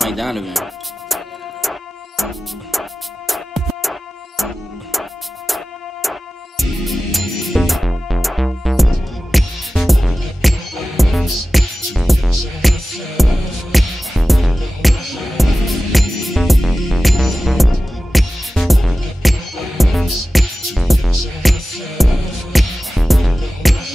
Mike Donovan.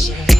shit.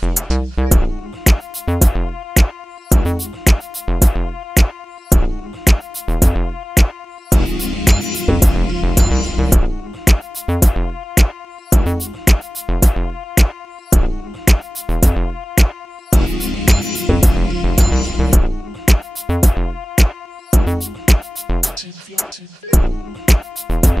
guilty.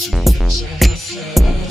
to you.